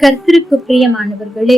கர்த்தருக்கு பிரியமானவர்களே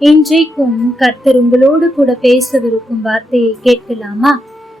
இன்றைக்கும் கர்த்தர் உங்களோடு கூட பேசவிருக்கும் வார்த்தையை கேட்கலாமா?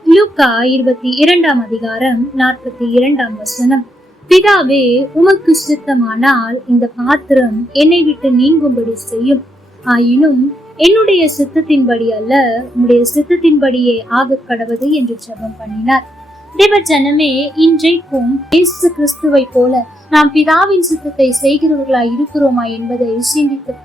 லூக்கா இருபத்தி இரண்டாம் அதிகாரம் நாற்பத்தி இரண்டாம் வசனம். பிதாவே உமக்கு சித்தமானால் இந்த பாத்திரம் என்னை விட்டு நீங்கும்படி செய்யும். ஆயினும் என்னுடைய சித்தத்தின்படி அல்ல உம்முடைய சித்தத்தின்படியே ஆக கடவது என்று ஜெபம் பண்ணினார். தேவ ஜனமே இன்றைக்கும் இயேசு கிறிஸ்துவை போல நாம் பிதாவின் சித்தத்தை செய்கிறவர்களா இருக்கிறோமா என்பதை சிந்தித்து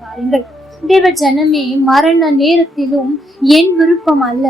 பாருங்கள். தேவ ஜனமே மரண நேரத்திலும் என் விருப்பம் அல்ல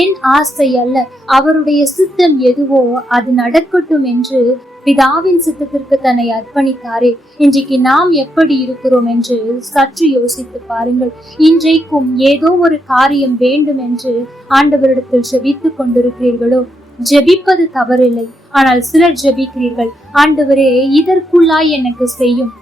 என் ஆசை அல்ல. அவருடைய சித்தம் எதுவோ அது நடக்கட்டும் என்று பிதாவின் சித்தத்திற்கு தன்னை அர்ப்பணித்தாரே. இன்றைக்கு நாம் எப்படி இருக்கிறோம் என்று சற்று யோசித்து பாருங்கள். இன்றைக்கும் ஏதோ ஒரு காரியம் வேண்டும் என்று ஆண்டவரிடத்தில் செவித்துக் கொண்டிருக்கிறீர்களோ? ஜெபிப்பது தவறில்லை. ஆனால் சிலர் ஜெபிக்கிறீர்கள். ஆண்டவரே இதற்குள்ளாய் எனக்கு செய்யும்.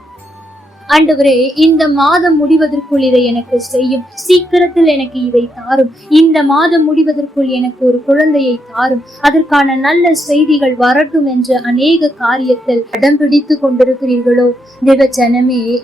ஆண்டவரே இந்த மாதம் முடிவதற்குள் இதை எனக்கு செய்யும். சீக்கிரத்தில் எனக்கு இதை தாரும். இந்த மாதம் முடிவதற்குள் எனக்கு ஒரு குழந்தையை தாரும். அதற்கான நல்ல செய்திகள் வரட்டும் என்ற அநேக காரியத்தில் இடம் பிடித்து கொண்டிருக்கிறீர்களோ? தேவ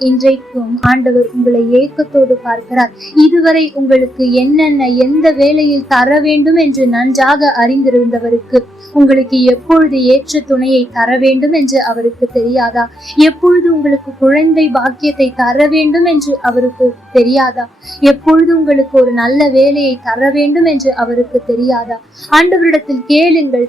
இன்றைக்கும் ஆண்டவர் உங்களை ஏக்கத்தோடு பார்க்கிறார். இதுவரை உங்களுக்கு என்னென்ன எந்த வேலையில் தர வேண்டும் என்று நன்றாக அறிந்திருந்தவருக்கு உங்களுக்கு எப்பொழுது ஏற்ற துணையை தர வேண்டும் என்று அவருக்கு தெரியாதா? எப்பொழுது உங்களுக்கு குழந்தை பாக்கியத்தை தர வேண்டும் என்று அவருக்கு தெரியாதா? எப்பொழுது உங்களுக்கு ஒரு நல்ல வேலையை தர வேண்டும் என்று அவருக்கு தெரியாதா? ஆண்டவரிடத்தில் கேளுங்கள்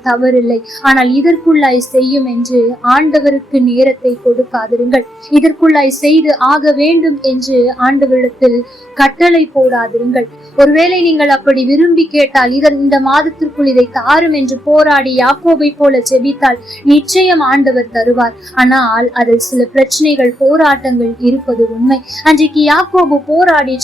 தவறில்லை. ஆனால் இதற்குள்ளாய் செய்யும் என்று ஆண்டவருக்கு நேரத்தை கொடுக்காதிருங்கள். இதற்குள்ளாய் செய்து ஆக வேண்டும் என்று ஆண்டவரிடத்தில் கட்டளை போடாதிருங்கள். ஒருவேளை நீங்கள் அப்படி விரும்பி கேட்டால் இதன் இந்த மாதத்திற்குள் இதை தாரும் என்று போராடி யாக்கோபை போல செபித்தால் நிச்சயம் ஆண்டவர் தருவார். ஆனால் அதில் சில பிரச்சனைகள் போராட்டங்கள் இருப்பது உண்மை. அன்றைக்கு யாக்கோபு போராடி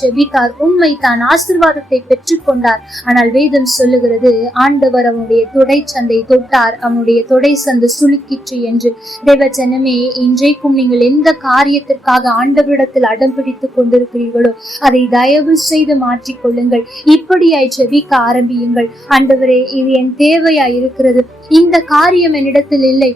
ஜெபித்தார். உண்மை தான் ஆசிர்வாதத்தை பெற்றுக்கொண்டார். ஆனால் வேதம் சொல்லுகிறது ஆண்டவர் அவனுடைய தொடை சந்தை தொட்டார். அவனுடைய தொடை சந்து சுளுக்கிற்று என்று. தேவ ஜனமே இன்றைக்கும் நீங்கள் எந்த காரியத்திற்காக ஆண்டவரிடத்தில் அடம் பிடித்துக் கொண்டிருக்கிறீர்களோ அதை தயவு செய்து மாற்றிக்கொள்ளுங்கள். இப்படியாய் ஜெபிக்க ஆரம்பியுங்கள். ஆண்டவரே இது என் தேவையாய் இருக்கிறது இந்த காரியம் என்னிடத்தில் இல்லை.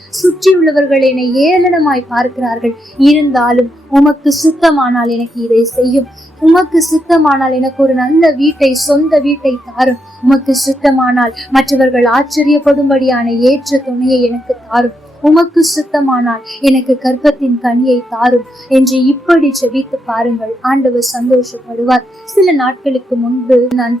சுற்றியுள்ளவர்கள் என்னை ஏளனமாய் பார்க்கிறார்கள். இருந்தாலும் உமக்கு சுத்தமானால் எனக்கு இதை செய்யும். உமக்கு சுத்தமானால் எனக்கு ஒரு நல்ல வீட்டை சொந்த வீட்டை தாரும். உமக்கு சுத்தமானால் மற்றவர்கள் ஆச்சரியப்படும்படியான ஏற்ற துணையை எனக்கு தாரும். உமக்கு சுத்தமானால் எனக்கு கர்ப்பத்தின் கனியை தாரும் என்று இப்படி ஜெபித்து பாருங்கள். ஆண்டவர் சந்தோஷப்படுவார். சில நாட்களுக்கு முன்பு நான்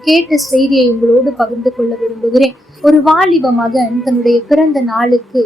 கேட்ட செய்தியை உங்களோடு பகிர்ந்து கொள்ள விரும்புகிறேன். ஒரு வாலிப மகன் தன்னுடைய பிறந்த நாளுக்கு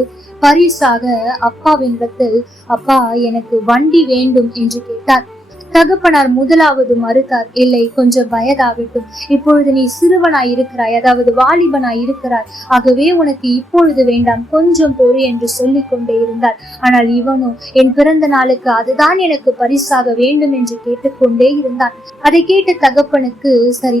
பரிசாக அப்பாவினிடத்தில் அப்பா எனக்கு வண்டி வேண்டும் என்று கேட்டார். தகப்பனார் முதலாவது மறுத்தார். இல்லை கொஞ்சம் வயதாகட்டும். இப்பொழுது நீ சிறுவனாய் இருக்கிறாய் அதாவது வாலிபனாய் இருக்கிறாய் ஆகவே உனக்கு இப்பொழுது வேண்டாம் கொஞ்சம் பொறு என்று சொல்லிக் கொண்டே இருந்தார் ஆனால் இவனோ என் பிறந்த நாளுக்கு அதுதான் எனக்கு பரிசாக வேண்டும் என்று கேட்டுக்கொண்டே இருந்தான். அதை கேட்ட தகப்பனுக்கு சரி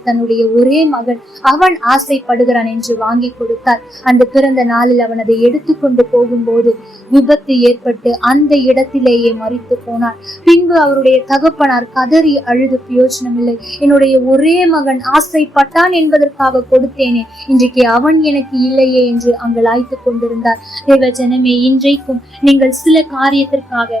தன்னுடைய ஒரே மகன் அவன் ஆசைப்படுகிறான் என்று வாங்கி கொடுத்தார் அந்த பிறந்த நாளில் அவன் அதை எடுத்துக்கொண்டு போகும்போது விபத்து ஏற்பட்டு அந்த இடத்திலேயே மறித்து போனான் பின்பு அவருடைய தகப்பனார் கதறி அழுது பிரயோஜனமில்லை. என்னுடைய ஒரே மகன் ஆசைப்பட்டான் என்பதற்காக கொடுத்தேனே. இன்றைக்கு அவன் எனக்கு இல்லையே என்று அங்கலாய்த்து கொண்டிருந்தார். தேவ ஜனமே இன்றைக்கும் நீங்கள் சில காரியத்திற்காக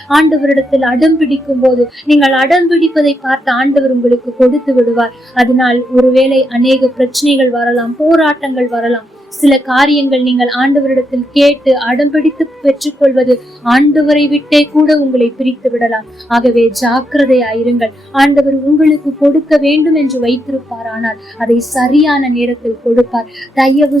ஆண்டவரிடத்தில் அடம் பிடிக்கும் போது நீங்கள் அடம் பிடிப்பதை பார்த்து ஆண்டவர் உங்களுக்கு கொடுத்து விடுவார். அதனால் ஒருவேளை அநேக பிரச்சனைகள் வரலாம் போராட்டங்கள் வரலாம். சில காரியங்கள் நீங்கள் ஆண்டவரிடத்தில் கேட்டு அடம்பிடித்து பெற்றுக்கொள்வது ஆண்டவரை விட்டே கூட உங்களை பிரித்து விடலாம். ஆகவே ஜாக்கிரதையாயிருங்கள். ஆண்டவர் உங்களுக்கு கொடுக்க வேண்டும் என்று வைத்திருப்பார் ஆனால் அதை சரியான நேரத்தில் கொடுப்பார். தயவு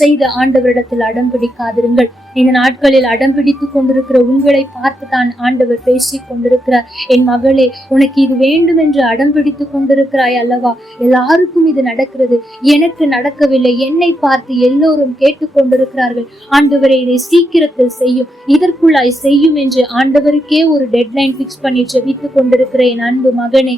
செய்து ஆண்டவரிடத்தில் அடம்பிடிக்காதிருங்கள் இந்த நாட்களில் அடம் பிடித்து கொண்டிருக்கிற உங்களை பார்த்து தான் ஆண்டவர் பேசிக் கொண்டிருக்கிறார். என் மகளே உனக்கு இது வேண்டும் என்று அடம் பிடித்து கொண்டிருக்கிறாய் அல்லவா? எல்லாருக்கும் இது நடக்கிறது. எனக்கு நடக்கவில்லை. என்னை பார்த்து எல்லோரும் கேட்டுக்கொண்டிருக்கிறார்கள் ஆண்டவரை இதை சீக்கிரத்தில் செய்யும். இதற்குள்ளாய் செய்யும் என்று ஆண்டவருக்கே ஒரு டெட்லைன் பிக்ஸ் பண்ணி ஜெபித்துக் கொண்டிருக்கிற என் அன்பு மகனே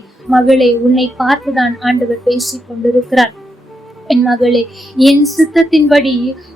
மகளே உன்னை பார்த்துதான் ஆண்டவர் பேசிக் கொண்டிருக்கிறார். என் மகளே என் சித்தத்தின்படி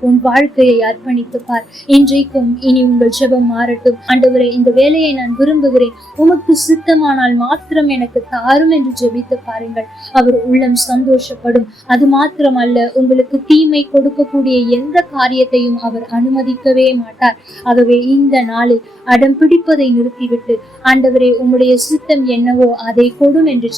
உன் வாழ்க்கையை அர்ப்பணித்து பார் இன்றைக்கும் இனி உங்கள் ஜெபம் மாறட்டும். ஆண்டவரே இந்த வேலையை நான் விரும்புகிறேன். உமக்கு சித்தமானால் மாத்திரம் எனக்கு தாரும் என்று ஜெபித்து பாருங்கள். அவர் உள்ளம் சந்தோஷப்படும். அது மாத்திரம் அல்ல உங்களுக்கு தீமை கொடுக்கக்கூடிய எந்த காரியத்தையும் அவர் அனுமதிக்கவே மாட்டார். ஆகவே இந்த நாளில் அடம் பிடிப்பதை நிறுத்திவிட்டு ஆண்டவரே உம்முடைய சித்தம் என்னவோ அதை கொடும் என்று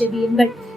செவியுங்கள்